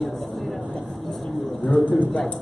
Zero two. Right.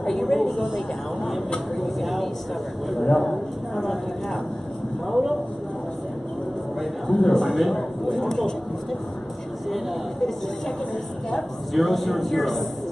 Are you ready to go lay down? Or are you gonna be stubborn? Right up. How long do you have? Two zero. I'm in. Checking her steps? Zero, zero, zero.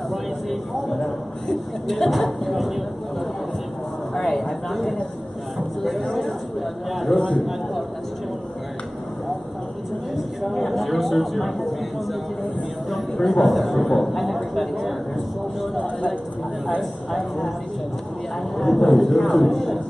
All right, I'm not gonna. Zero two. Zero, zero, zero. Three ball, three ball. I'm everybody's turn. But I, I have, I You play zero two. have.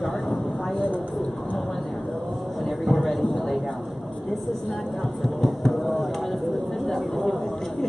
Dark violet, no one there, whenever you're ready to lay down. This is not comfortable.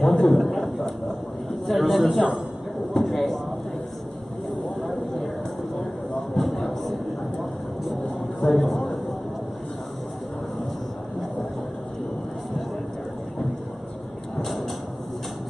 One two. So let me zero, know. Okay.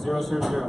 Zero, zero, zero.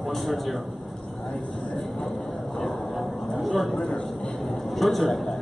One, zero, zero. Short. Short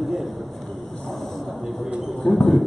Two two.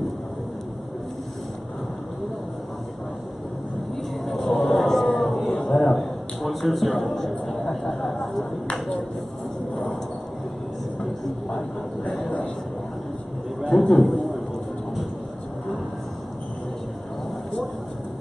Right up. One, zero, zero.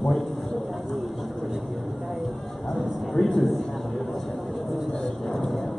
Point. Three two.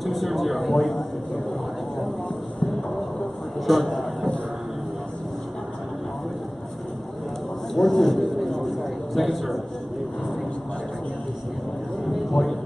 Two, serve. Point. Short. Four two. Second serve. Point.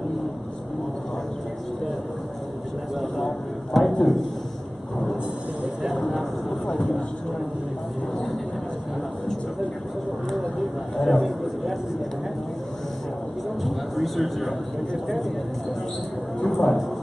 Five.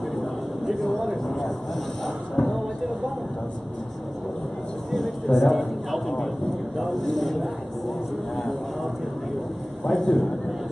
Five two.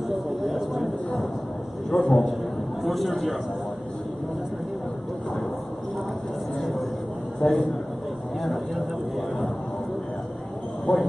Four, serve zero. Second. Point.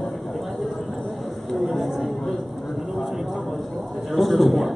Zero, serve one.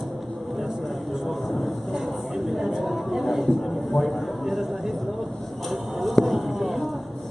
Point.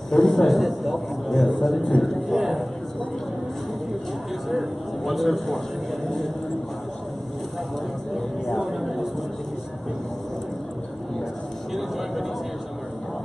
Thirty seconds. Yeah, seven two. One, serve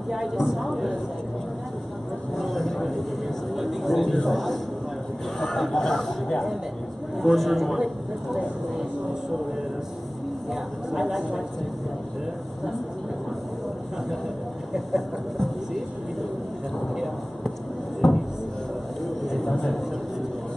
Yeah, I just saw serve one. Yeah, I like that.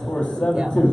Score seven two.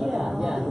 Yeah, yeah, it's face.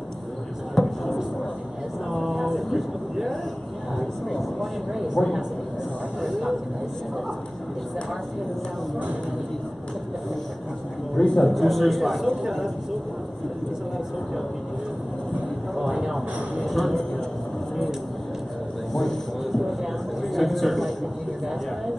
Born and raised. Point. It's the Arthur South. Three seven. Two, serve five. Oh, I know. Short. Point. Second serve. Like the junior basketball.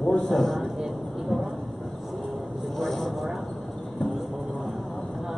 Four, Uh, seven. in Eagle Rock. Is it George Memorial?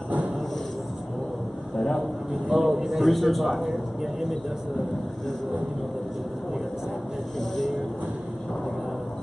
Uh-huh. Side out. You guys. Five. Yeah, Emmett does a, does a, you know, the, the, they got the same metric there.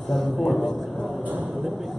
Seven, four. Olympic, Olympic.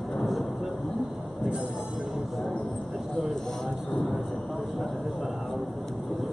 They got like a training. I just go and watch sometimes. and It's about it's about an hour.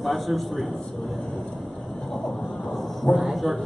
Five serves three. Point. Short.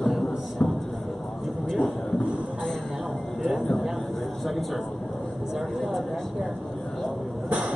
You from here? I am now. Yeah? Yeah. Second serve. Is there a club right here?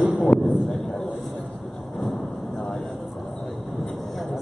Eight, four. Yeah?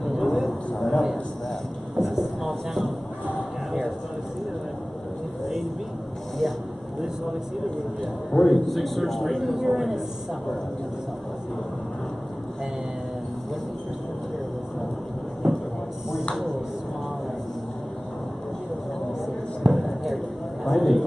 What was it? Side out. This is a small town. Serves three. You're in a suburb. And when we first here, it was a small and. Here. Five, eight.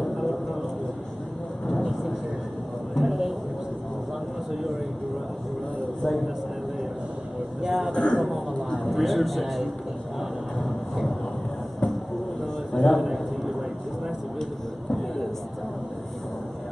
Twenty-six years. Twenty-eight years. So you already grew up, grew up. Second. That's LA. or- Yeah, I gotta go home a lot. Three serve six. And I think, uh, here. No, it's Side out. like, like, it's nice to visit, but it is. It's, You know, you got used to it now, I guess. uh, You got it here.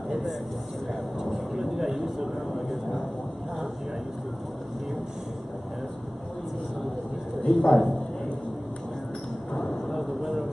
Yes. Eight, five.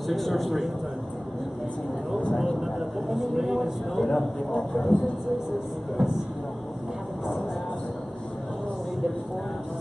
Six serves three. Wintertime. No, it's not, not that much. It's rain and snow. Side out.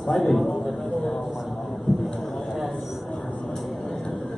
Five, eight.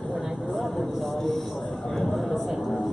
When I grew up, it was always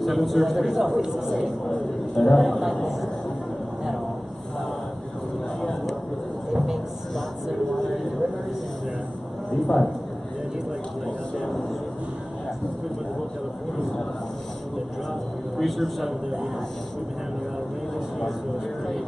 the same. Seven serves It was three. always the same. Side I don't like that at all. Uh, It makes lots of water in the rivers and. Yeah. Eight, five. Yeah, just like, like out there. Pretty much the whole California, the drought. Three serves seven. We've been having a lot of rain this year, so it's great.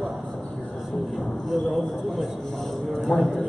We're over too much, you know, we were Point. too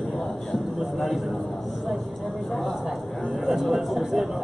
much rain now. It's like every dog's back. Yeah, that's what that's what we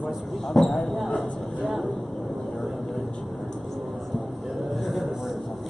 twice a week. Yeah, yeah.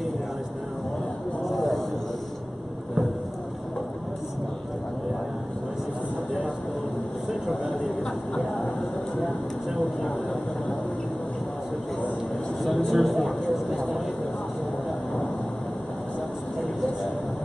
Yeah, it's now. Central Valley, San Joaquin. Seven serves four.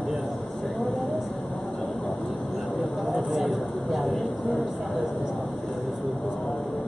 Yeah.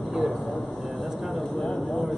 Beautiful. Yeah, that's kind of uh, more, uh,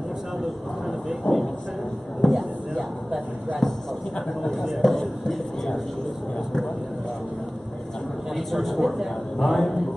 more south of kind of Bay, maybe center. Yeah, yeah, but right close. Eight serves four. Nine, five. We're to go once a year. Yeah, just, you know, so like us, it's not even industrial, Point. it's not too crowded. Compared to, it's just, it's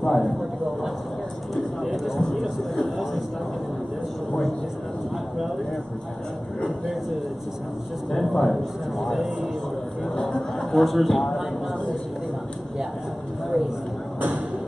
just. Ten, five. San Jose or Fremont. Four serves eight. My mom is Fremont. Yeah, crazy.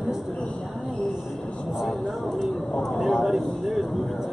You see now, I mean, and everybody from there is moving to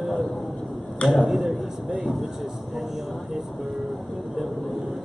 Side out. either East Bay, which is Antioch, Pittsburgh, Livermore.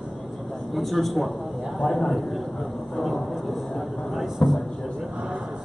Eight serves four. Yeah. Five, nine. I mean, the prices, the rent prices.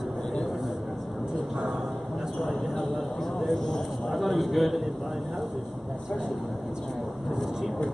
That's why you have a lot of people there going. I thought it was good. And buying houses, That's right, that's because it's cheaper.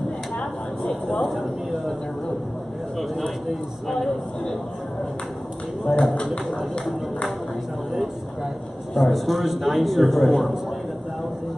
Say Telling me, uh. Oh, it's nine. These, Side out. Right. Sorry. The score is nine serves four. Spain, a thousand,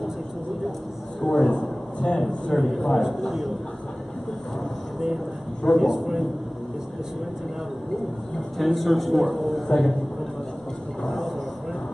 let's say two hundred. Score is ten, thirty-five. studio. Short ball. friend is, is renting out a room Ten serves four. Second. from a, from a house or a friend.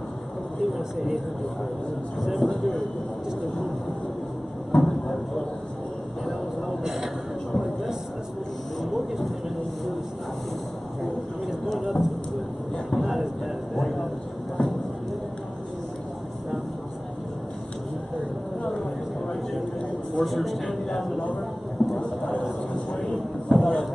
They want to say eight hundred for seven hundred just a room. And I was, like, that's, that's what the mortgage payment don't really stop. I mean, it's going up but not as bad as that. Four. That's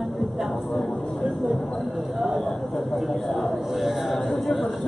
Hundred thousand.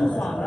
Uh.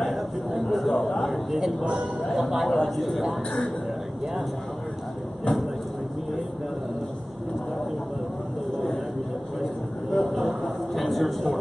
Ten serves four.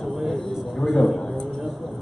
HOA. Here we go.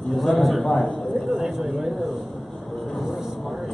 Very smart.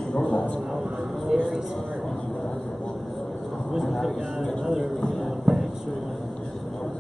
Wish we could've got another, you extra one.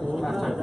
Well, we got that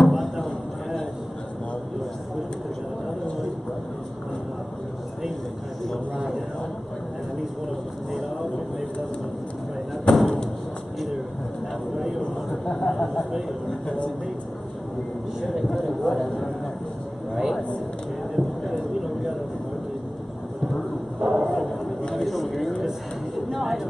bought that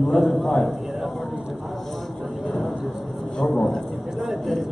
11 It's not a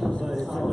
the number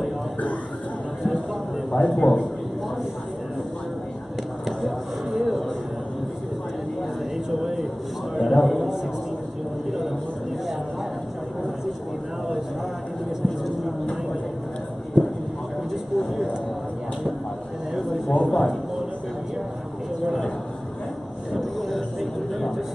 just,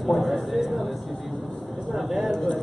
it's not, bad, but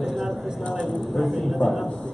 it's not, it's not like we're paying nothing up.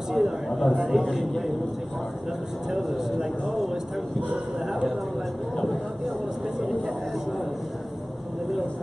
We'll see I right. it was- That's what she tells us. She's like, oh, it's time to go for the house. I'm like, no, I don't want to spend any cash. The little.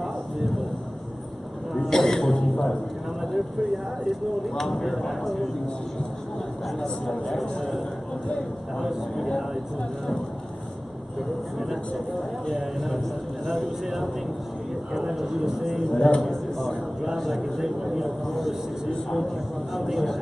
Reset, fourteen five. I'm like, they're pretty high. There's no need now. And that's, yeah, and I, and I saying, I don't think same. Yeah. Drive like if they you know, four or six years ago. I don't think it's,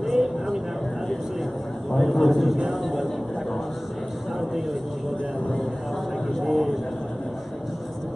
maybe, I mean, I, I didn't say. Five fourteen. down, but I don't think it was gonna go down low like it did.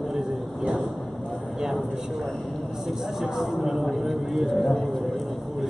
What is it? Yeah. Yeah, for sure. Six, six, you know, whatever years ago, you know, four,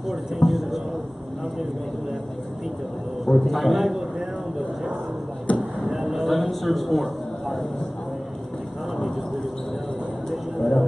four to ten years ago. I don't think it's gonna do that peak of it though. Fourteen. It might go down, but that low. Eleven serves four. Economy just really went down. Right up.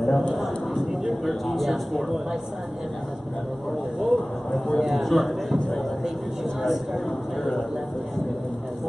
Thirteen four. My son and my husband are both. Yeah. Sure. They usually start left-handed because.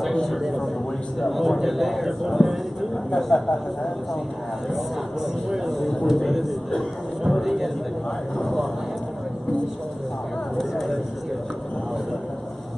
Second serve. They're there. They're there, too?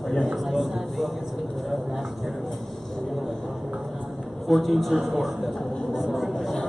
Again. My son broke his finger last year. Fourteen serves four.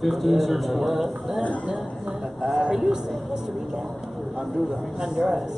15 search warrant. Are you saying Costa Rica? Honduras. Honduras.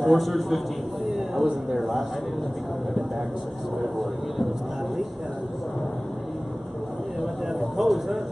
Four search 15. I wasn't there last year. I've been back since February. Pose, huh?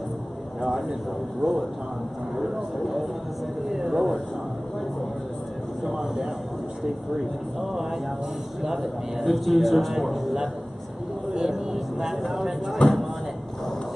No, I meant the Roatan. Roatan. Come on down. Stay free. Oh, I love it, man. 15 search I for. love it. Any Latin country, I'm on it.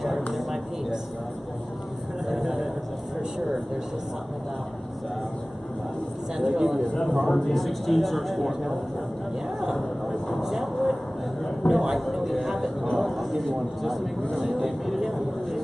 They're, they're my peeps. For sure, there's just something about Central. and- Sixteen search for. Yeah. Is that what? No, I know we have it. I'll give you one. Just make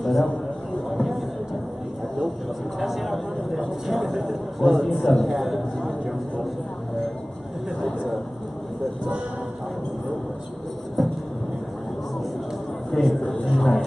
But, um, I built it. That's outcome of it. Well, it's seven. It's a, it's a. Okay, fifteen nine.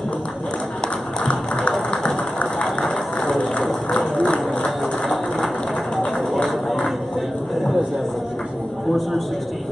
Four search sixteen.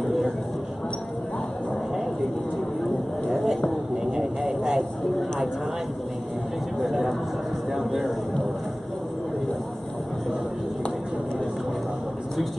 Hey, hey, hey, hey, high times, man. Down there.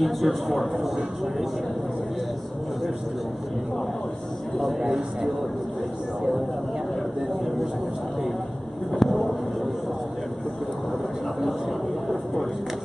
Sixteen search for. Okay, okay. Still,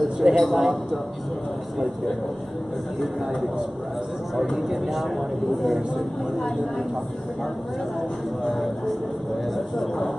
Yeah, the headline. Locked up. It's like a Midnight Express. Oh, you do not want to be there.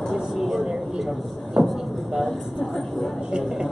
Just be in there eating, eating bugs. Yeah,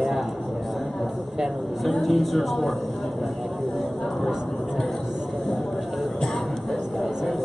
yeah. Penalty. Seventeen search for. Those guys are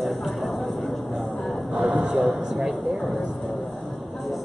the jokes right there.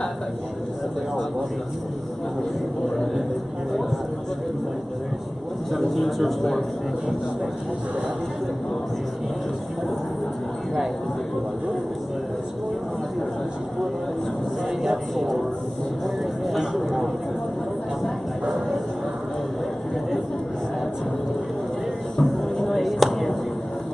Seventeen search for. Right.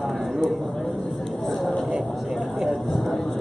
Thank you.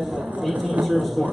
18 serves four.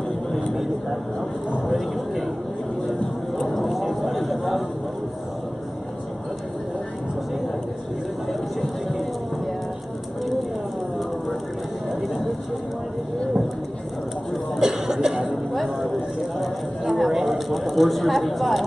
Four serves 18. fun.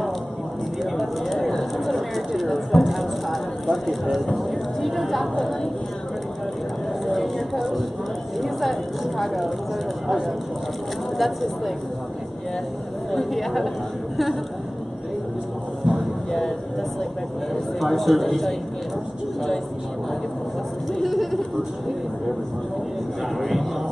That's, that's what American, that's what I was taught. Do you know Doc Whitley? Chicago. He's at Chicago. That's his thing. Yeah. yeah. yeah, that's like my favorite. Five search eighteen.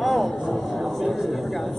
Oh, forgot.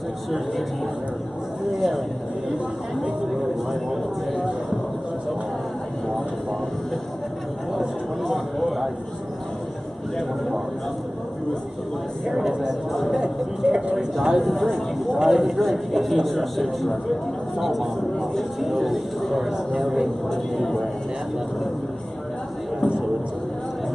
Six serves eighteen. Dive and drink, dive and drink. Eighteen serves six. You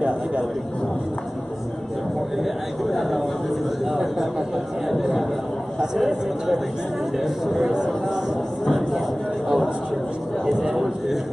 got, you got a big.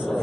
That's,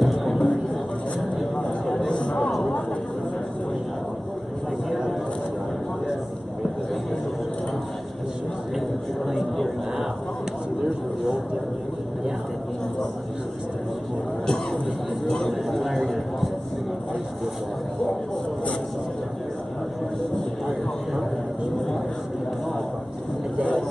uh,